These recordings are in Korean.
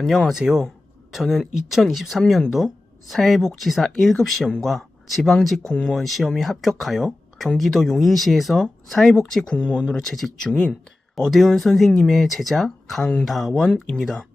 안녕하세요. 저는 2023년도 사회복지사 1급 시험과 지방직 공무원 시험에 합격하여 경기도 용인시에서 사회복지 공무원으로 재직 중인 어대훈 선생님의 제자 강다원입니다.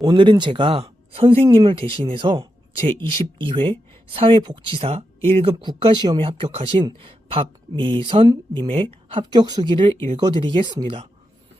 오늘은 제가 선생님을 대신해서 제22회 사회복지사 1급 국가시험에 합격하신 박미선님의 합격 수기를 읽어드리겠습니다.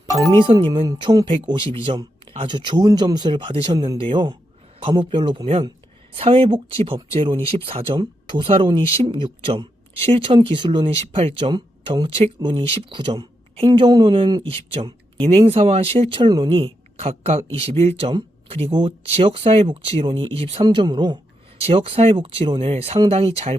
박미선님은 총 152점, 아주 좋은 점수를 받으셨는데요. 과목별로 보면 사회복지법제론이 14점, 조사론이 16점, 실천기술론은 18점, 정책론이 19점, 행정론은 20점, 인행사와 실천론이 각각 21점, 그리고 지역사회복지론이 23점으로 지역사회복지론을 상당히 잘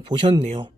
보셨네요.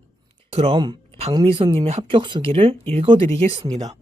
그럼 박미선님의 합격 수기를 읽어드리겠습니다.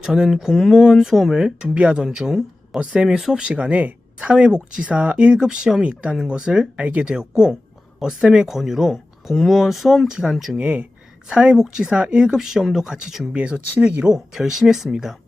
저는 공무원 수험을 준비하던 중 어쌤의 수업 시간에 사회복지사 1급 시험이 있다는 것을 알게 되었고 어쌤의 권유로 공무원 수험 기간 중에 사회복지사 1급 시험도 같이 준비해서 치르기로 결심했습니다.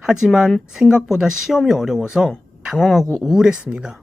하지만 생각보다 시험이 어려워서 당황하고 우울했습니다.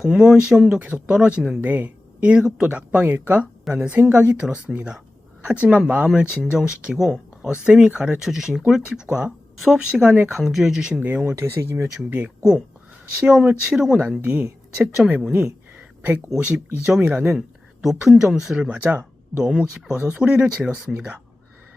공무원 시험도 계속 떨어지는데 1급도 낙방일까? 라는 생각이 들었습니다. 하지만 마음을 진정시키고 어쌤이 가르쳐 주신 꿀팁과 수업 시간에 강조해 주신 내용을 되새기며 준비했고 시험을 치르고 난 뒤 채점해 보니 152점이라는 높은 점수를 맞아 너무 기뻐서 소리를 질렀습니다.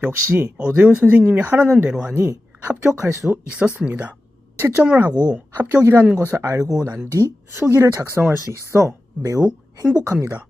역시 어대훈 선생님이 하라는 대로 하니 합격할 수 있었습니다. 채점을 하고 합격이라는 것을 알고 난 뒤 수기를 작성할 수 있어 매우 행복합니다.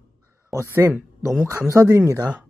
어쌤 너무 감사드립니다.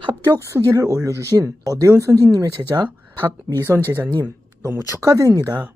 합격 수기를 올려주신 어대훈 선생님의 제자 박미선 제자님 너무 축하드립니다.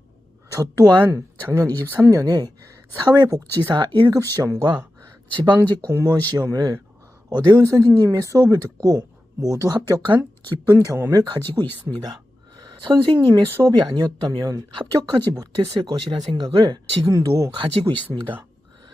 저 또한 작년 23년에 사회복지사 1급 시험과 지방직 공무원 시험을 어대훈 선생님의 수업을 듣고 모두 합격한 기쁜 경험을 가지고 있습니다. 선생님의 수업이 아니었다면 합격하지 못했을 것이란 생각을 지금도 가지고 있습니다.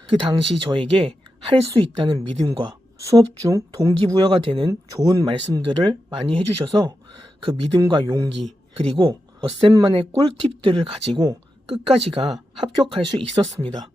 그 당시 저에게 할 수 있다는 믿음과 수업 중 동기부여가 되는 좋은 말씀들을 많이 해주셔서 그 믿음과 용기 그리고 어쌤만의 꿀팁들을 가지고 끝까지가 합격할 수 있었습니다.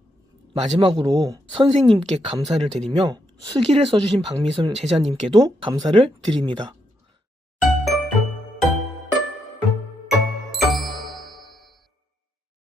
마지막으로 선생님께 감사를 드리며 수기를 써주신 박미선 제자님께도 감사를 드립니다.